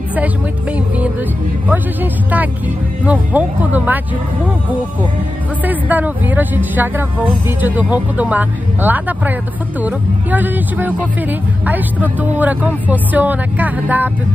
sejam muito bem-vindos. Hoje a gente está aqui no Ronco do Mar de Cumbuco. Vocês ainda não viram, a gente já gravou um vídeo do Ronco do Mar lá da Praia do Futuro. E hoje a gente veio conferir a estrutura, como funciona, cardápio,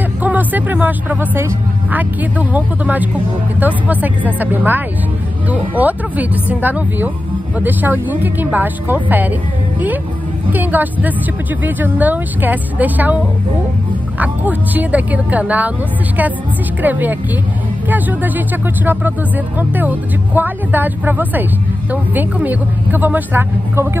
como eu sempre mostro para vocês aqui do Ronco do Mar de Cumbuco. Então se você quiser saber mais do outro vídeo, se ainda não viu, vou deixar o link aqui embaixo, confere. E quem gosta desse tipo de vídeo, não esquece de deixar o, o, a curtida aqui no canal. Não se esquece de se inscrever aqui, que ajuda a gente a continuar produzindo conteúdo de qualidade para vocês. Então vem comigo que eu vou mostrar como que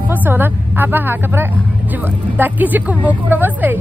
funciona a barraca pra, de, daqui de Cumbuco para vocês.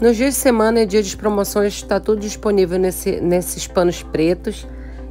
Nos dias de semana e dia de promoções está tudo disponível nesse, nesses panos pretos.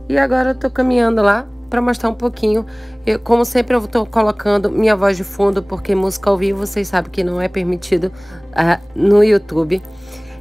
E agora eu tô caminhando lá para mostrar um pouquinho. Eu, como sempre, eu estou colocando minha voz de fundo, porque música ao vivo vocês sabem que não é permitido uh, no YouTube.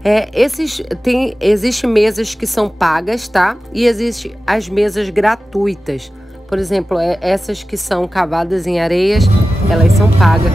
É, esses tem existe mesas que são pagas, tá? E existe as mesas gratuitas. Por exemplo, é, essas que são cavadas em areias, elas são pagas.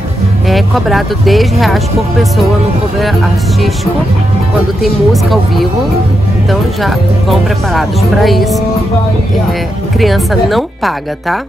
É cobrado 10 reais por pessoa no cover artístico, quando tem música ao vivo. Então já vão preparados para isso. É, criança não paga, tá?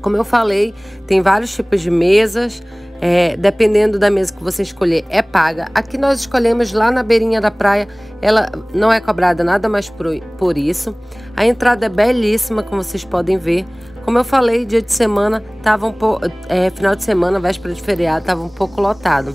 Como eu falei, tem vários tipos de mesas. É, dependendo da mesa que você escolher, é paga. Aqui nós escolhemos lá na beirinha da praia, ela não é cobrada nada mais por, por isso. A entrada é belíssima, como vocês podem ver. Como eu falei, dia de semana, tava um pouco, é, final de semana, véspera de feriado, estava um pouco lotado.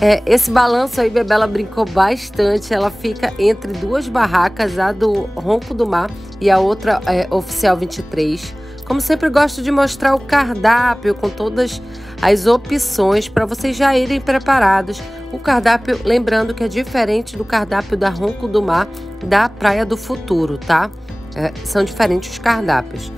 É, esse balanço aí, Bebela brincou bastante. Ela fica entre duas barracas, a do Ronco do Mar e a outra é, Oficial 23. Como sempre, gosto de mostrar o cardápio com todas as opções para vocês já irem preparados. O cardápio, lembrando que é diferente do cardápio da Ronco do Mar da Praia do Futuro, tá? É, são diferentes os cardápios.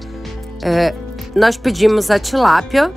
É, nós pedimos a tilápia,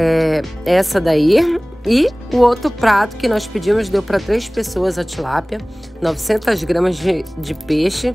é, essa daí, e o outro prato que nós pedimos deu para três pessoas a tilápia, 900 gramas de, de peixe.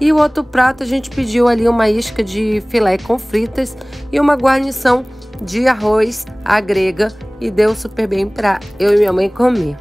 E o outro prato a gente pediu ali uma isca de filé com fritas e uma guarnição de arroz à grega e deu super bem para eu e minha mãe comer.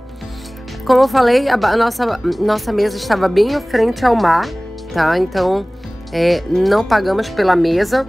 Como eu falei, a nossa, nossa mesa estava bem em frente ao mar, tá? Então é, não pagamos pela mesa,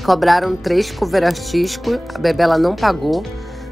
cobraram três cover artístico, a Bebela não pagou.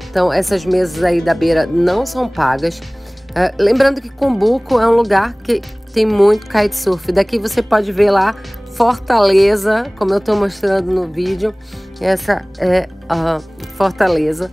Então, essas mesas aí da beira não são pagas. Uh, lembrando que Cumbuco é um lugar que tem muito kitesurf. Daqui você pode ver lá Fortaleza, como eu estou mostrando no vídeo. Essa é a Fortaleza.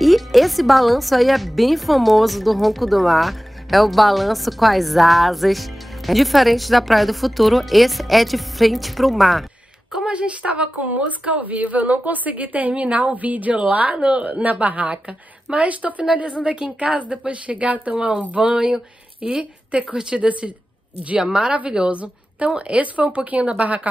E esse balanço aí é bem famoso do Ronco do Mar. É o balanço com as asas. É diferente da Praia do Futuro, esse é de frente para o mar. Como a gente estava com música ao vivo, eu não consegui terminar o vídeo lá no, na barraca, mas estou finalizando aqui em casa, depois de chegar, tomar um banho e ter curtido esse dia maravilhoso. Então, esse foi um pouquinho da barraca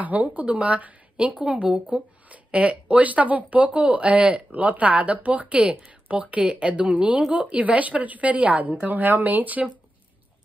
Ronco do Mar em Cumbuco. É, hoje estava um pouco é, lotada, por quê? Porque é domingo e véspera de feriado, então realmente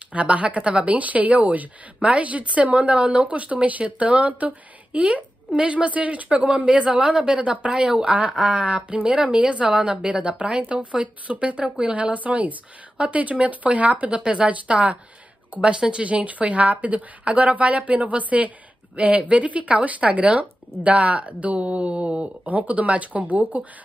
a barraca estava bem cheia hoje. Mas de semana ela não costuma encher tanto e mesmo assim, a gente pegou uma mesa lá na beira da praia, a, a primeira mesa lá na beira da praia, então foi super tranquilo em relação a isso. O atendimento foi rápido, apesar de estar com bastante gente, foi rápido. Agora, vale a pena você é, verificar o Instagram da, do Ronco do Mate Combuco,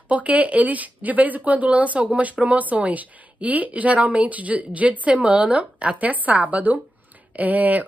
porque eles de vez em quando lançam algumas promoções. E geralmente de, dia de semana até sábado é,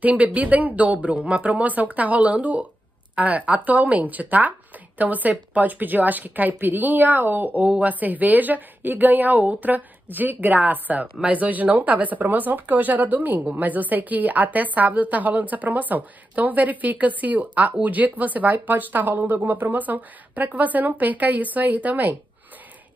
tem bebida em dobro, uma promoção que tá rolando atualmente, tá? Então você pode pedir, eu acho que caipirinha ou, ou, a cerveja e ganhar outra de graça. Mas hoje não tava essa promoção porque hoje era domingo. Mas eu sei que até sábado tá rolando essa promoção. Então verifica se a, o dia que você vai pode estar tá rolando alguma promoção para que você não perca isso aí também.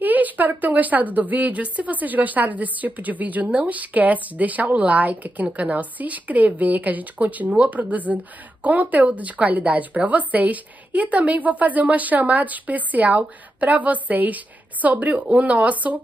E espero que tenham gostado do vídeo. Se vocês gostaram desse tipo de vídeo, não esquece de deixar o like aqui no canal, se inscrever, que a gente continua produzindo conteúdo de qualidade para vocês. E também vou fazer uma chamada especial para vocês sobre o nosso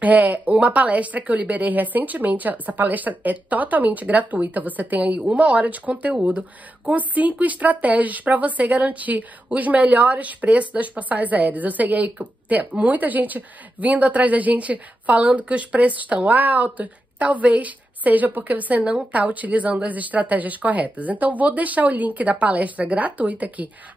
é uma palestra que eu liberei recentemente. Essa palestra é totalmente gratuita. Você tem aí uma hora de conteúdo com cinco estratégias para você garantir os melhores preços das passagens aéreas. Eu sei aí que tem muita gente vindo atrás da gente falando que os preços estão altos, talvez seja porque você não está utilizando as estratégias corretas. Então, vou deixar o link da palestra gratuita aqui.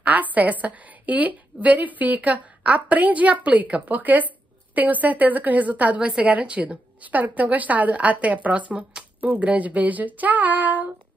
Acessa e verifica, aprende e aplica, porque tenho certeza que o resultado vai ser garantido. Espero que tenham gostado. Até a próxima. Um grande beijo. Tchau!